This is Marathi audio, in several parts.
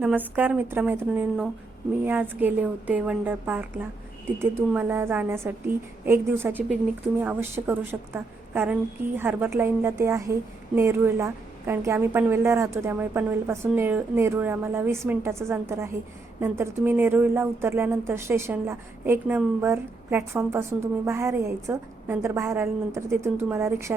नमस्कार मित्रमैत्रिणींनो मी आज गेले होते वंडर पार्कला. तिथे तुम्हाला जाण्यासाठी एक दिवसाची पिकनिक तुम्ही अवश्य करू शकता. कारण की हार्बर लाईनला ते आहे नेरुळला. कारण की आम्ही पनवेलला राहतो त्यामुळे पनवेलपासून ने नेरुळ आम्हाला वीस मिनटाचंच अंतर आहे. नंतर तुम्ही नेरुळला उतरल्यानंतर स्टेशनला एक नंबर प्लॅटफॉर्मपासून तुम्ही बाहेर यायचं. नंतर बाहेर आल्यानंतर तिथून तुम्हाला रिक्षा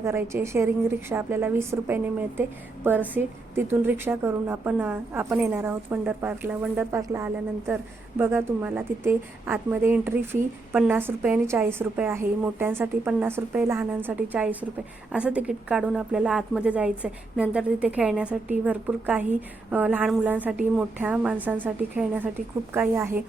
करायची शेअरिंग रिक्षा आपल्याला वीस रुपयाने मिळते पर सीट. तिथून रिक्षा करून आपण आपण येणार आहोत वंडर पार्कला. वंडर पार्कला आल्यानंतर बघा तुम्हाला तिथे आतमध्ये एंट्री फी पन्नास रुपये आणि चाळीस रुपये आहे. मोठ्यांसाठी पन्नास रुपये लहानांसाठी चाळीस रुपये. असं तिकीट काढून आपल्याला आतमध्ये जायचं आहे नंतर तिथे खेळण्यासाठी भरपूर काही लहान मुलांसाठी मोठ्या माणसांसाठी खेळण्यासाठी खूप काही आहे.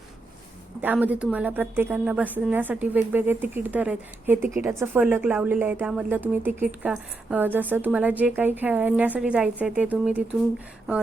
त्यामध्ये तुम्हाला प्रत्येकांना बसण्यासाठी वेगवेगळे तिकीट दर आहेत. हे तिकिटाचं फलक लावलेलं आहे. त्यामधलं तुम्ही तिकीट का जसं तुम्हाला जे काही खेळण्यासाठी जायचं आहे ते तुम्ही तिथून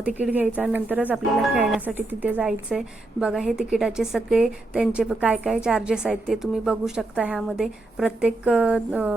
तिकीट घ्यायचं नंतरच आपल्याला खेळण्यासाठी तिथे जायचं आहे बघा हे तिकिटाचे सगळे त्यांचे काय काय चार्जेस आहेत ते तुम्ही बघू शकता ह्यामध्ये. प्रत्येक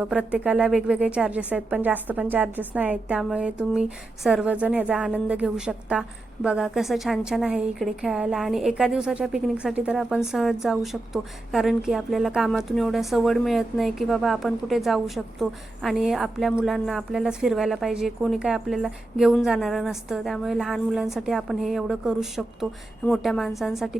प्रत्येकाला वेगवेगळे चार्जेस आहेत पण जास्त पण चार्जेस नाही आहेत. त्यामुळे तुम्ही सर्वजण याचा आनंद घेऊ शकता. बघा कसं छान छान आहे इकडे खेळायला आणि एका दिवसाच्या पिकनिकसाठी तर आपण सहज जाऊ शकतो. कारण की आपल्याला कामातून एवढं सवड मिळत नाही की बाबा आपण कुठे जाऊ शकतो. आणि आपल्या मुलांना आपल्यालाच फिरवायला पाहिजे. कोणी काय आपल्याला घेऊन जाणारं नसतं. त्यामुळे लहान मुलांसाठी आपण हे एवढं करूच शकतो. मोठ्या माणसांसाठी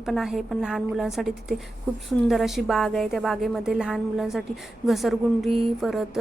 पण आहे पण लहान मुलांसाठी तिथे खूप सुंदर अशी बाग आहे. त्या बागेमध्ये लहान मुलांसाठी घसरगुंडी परत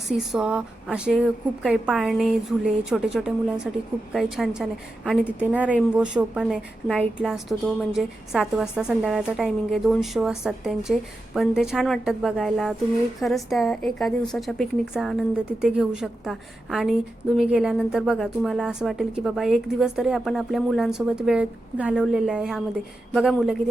सीसॉ असे खूप काही पाळणे झुले छोटे छोट्या मुलांसाठी खूप काही छान छान आहे. आणि तिथे ना रेनबो शो पण आहे. नाईटला असतो तो म्हणजे सात वाजता संध्याकाळचा टायमिंग आहे. दोन शो असतात त्यांचे. पण ते छान वाटतात बघायला. तुम्ही खरंच त्या एका दिवसाच्या पिकनिकचा आनंद तिथे घेऊ शकता. आणि तुम्ही गेल्यानंतर बघा तुम्हाला असं वाटेल की बाबा एक दिवस तरी आपण आपल्या मुलांसोबत वेळ घालवलेला आहे ह्यामध्ये. बघा मुलं किती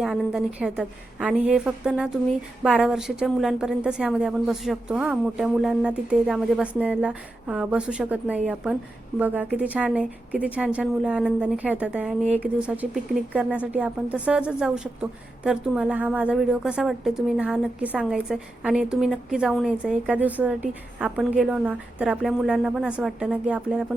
आनंदाने खेळतात. आणि हे फक्त ना तुम्ही बारा वर्षाच्या मुलांपर्यंतच ह्यामध्ये आपण बसू शकतो हां. मोठ्या मुलांना तिथे त्यामध्ये बसण्याला बसू शकत नाही आपण. बघा किती छान आहे किती छान छान मुलं आनंदाने खेळतात आहे. आणि एक दिवसाची पिकनिक करण्यासाठी आपण तर सहजच जाऊ शकतो. तर तुम्हाला हा माझा व्हिडिओ कसा वाटते तुम्ही हा नक्की सांगायचा आहे आणि तुम्ही नक्की जाऊन यायचं आहे एका दिवसासाठी आपण गेलो ना तर आपल्या मुलांना पण असं वाटतं ना की आपल्याला पण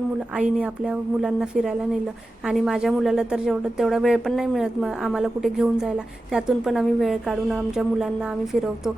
मुलं आईने आपल्या मुलांना फिरायला नेलं. आणि माझ्या मुलाला तर जेवढं तेवढा वेळ पण नाही मिळत मग आम्हाला कुठे घेऊन जायला. त्यातून पण आम्ही वेळ काढून आमच्या मुलांना आम्ही फिरवतो.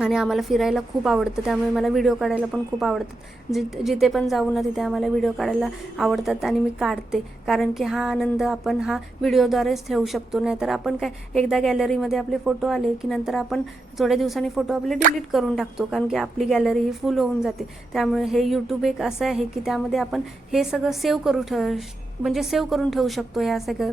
आणि आम्हाला फिरायला खूप आवडतं. त्यामुळे मला व्हिडिओ काढायला पण खूप आवडतात जिथे जिथे पण जाऊ ना तिथे आम्हाला व्हिडिओ काढायला आवडतात आणि मी काढते. कारण की हा आनंद आपण हा व्हिडिओद्वारेच ठेवू शकतो. नाहीतर आपण काय एकदा गॅलरीमध्ये आपले फोटो आले की नंतर आपण थोड्या दिवसांनी फोटो आपले डिलीट करून टाकतो. कारण की आपली गॅलरी ही फुल होऊन जाते. त्यामुळे हे यूट्यूब एक असं आहे की त्यामध्ये आपण हे सगळं सेव्ह करू ठेव म्हणजे सेव्ह करून ठेवू शकतो ह्या सगळ्या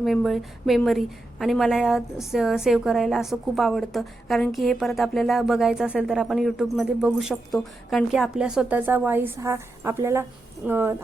मेंबर मेमरी आणि मला या सेव्ह करायला असं खूप आवडतं. कारण की हे परत आपल्याला बघायचं असेल तर आपण यूट्यूबमध्ये बघू शकतो. कारण की आपल्या स्वतःचा वॉईस हा आपल्याला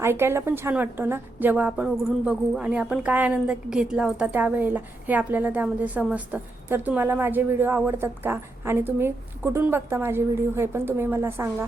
ऐकायला पण छान वाटतो ना? जेव्हा आपण उघडून बघू आणि आपण काय आनंद घेतला होता त्यावेळेला हे आपल्याला त्यामध्ये समजतं. तर तुम्हाला माझे व्हिडिओ आवडतात का? आणि तुम्ही कुठून बघता माझे व्हिडिओ हे पण तुम्ही मला सांगा.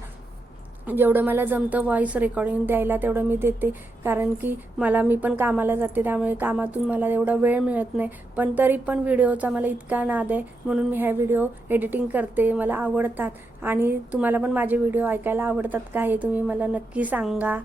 जेवढं मला जमतं व्हॉईस रेकॉर्डिंग द्यायला तेवढं मी देते. कारण की मला मी पण कामाला जाते त्यामुळे कामातून मला एवढा वेळ मिळत नाही. पण तरी पण व्हिडिओचा मला इतका नाद आहे. म्हणून मी ह्या व्हिडिओ एडिटिंग करते मला आवडतात. आणि तुम्हाला पण माझे व्हिडिओ ऐकायला आवडतात का हे तुम्ही मला नक्की सांगा.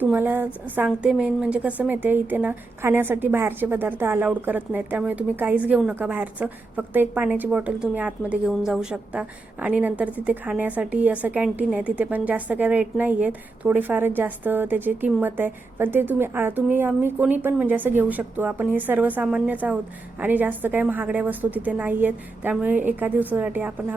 तुम्हाला सांगते मेन म्हणजे कसं माहिती आहे इथे ना खाण्यासाठी बाहेरचे पदार्थ अलाउड करत नाहीत. त्यामुळे तुम्ही काहीच घेऊ नका बाहेरचं. फक्त एक पाण्याची बॉटल तुम्ही आतमध्ये घेऊन जाऊ शकता. आणि नंतर तिथे खाण्यासाठी असं कॅन्टीन आहे तिथे पण जास्त काही रेट नाही आहेत थोडेफारच जास्त त्याची किंमत आहे. पण ते तुम्ही तुम्ही आम्ही कोणी पण म्हणजे असं घेऊ शकतो. आपण हे सर्वसामान्यच आहोत आणि जास्त काही महागड्या वस्तू तिथे नाही आहेत त्यामुळे एका दिवसासाठी आपण हा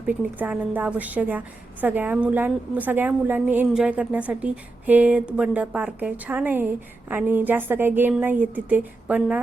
पिकनिकचा आनंद अवश्य घ्या. सगळ्या मुलां सगळ्या मुलांनी एन्जॉय करण्यासाठी हे बंड पार्क आहे छान आहे आणि जास्त काही गेम नाही आहेत तिथे. पण ना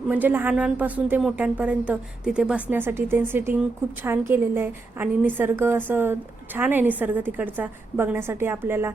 म्हणजे लहानपासून ते मोठ्यांपर्यंत तिथे बसण्यासाठी ते सिटिंग खूप छान केलेलं आहे. आणि निसर्ग असं छान आहे निसर्ग तिकडचा बघण्यासाठी आपल्याला.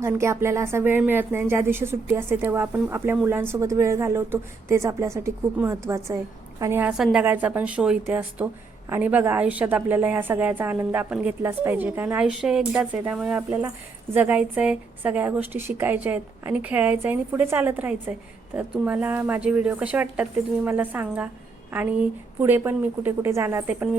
कारण की आपल्याला असा वेळ मिळत नाही. ज्या दिवशी सुट्टी असते तेव्हा आपण आपल्या मुलांसोबत वेळ घालवतो. तेच आपल्यासाठी खूप महत्त्वाचं आहे. आणि हा संध्याकाळचा पण शो इथे असतो. आणि बघा आयुष्यात आपल्याला ह्या सगळ्याचा आनंद आपण घेतलाच पाहिजे. कारण आयुष्य एकदाच आहे त्यामुळे आपल्याला जगायचं आहे सगळ्या गोष्टी शिकायच्या आहेत आणि खेळायचं आहे आणि पुढे चालत राहायचं आहे तर तुम्हाला माझे व्हिडिओ कसे वाटतात ते तुम्ही मला सांगा. आणि पुढे पण मी कुठे कुठे जाणार ते पण मी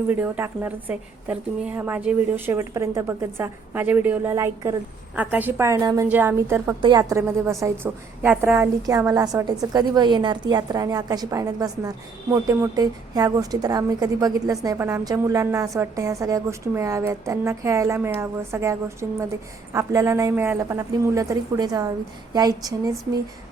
व्हिडिओ टाकणारच आहे. तर तुम्ही हा माझे व्हिडिओ शेवटपर्यंत बघत जा. माझ्या व्हिडिओला लाईक करत आकाशी पाळणा म्हणजे आम्ही तर फक्त यात्रेमध्ये बसायचो. यात्रा आली की आम्हाला असं वाटायचं कधी येणार ती यात्रा आणि आकाशी पाळण्यात बसणार? मोठे मोठे ह्या गोष्टी तर आम्ही कधी बघितलंच नाही पण आमच्या मुलांना असं वाटतं ह्या सगळ्या गोष्टी मिळाव्यात. त्यांना खेळायला मिळावं सगळ्या गोष्टींमध्ये. आपल्याला नाही मिळालं पण आपली मुलं तरी पुढे जावावी या इच्छेनेच मी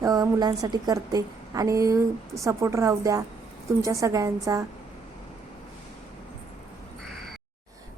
मुलांसाठी करते. आणि सपोर्ट राहू द्या. तुमच्या सगळ्यांचा.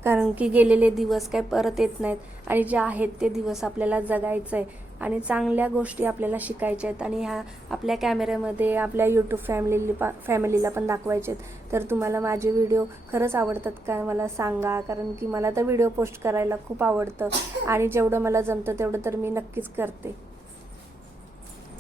कारण की गेलेले दिवस काय परत येत नाहीत आणि जे आहेत ते दिवस आपल्याला जगायचं आहे आणि चांगल्या गोष्टी आपल्याला शिकायच्या आहेत आणि ह्या आपल्या कॅमेऱ्यामध्ये आपल्या यूट्यूब फॅमिली फॅमिलीला पण दाखवायचे आहेत. तर तुम्हाला माझे व्हिडिओ खरंच आवडतात का मला सांगा. कारण की मला तर व्हिडिओ पोस्ट करायला खूप आवडतं. आणि जेवढं मला जमतं तेवढं तर मी नक्कीच करते.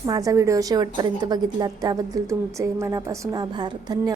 माझा व्हिडिओ शेवटपर्यंत बघितलात त्याबद्दल तुमचे मनापासून आभार. धन्यवाद.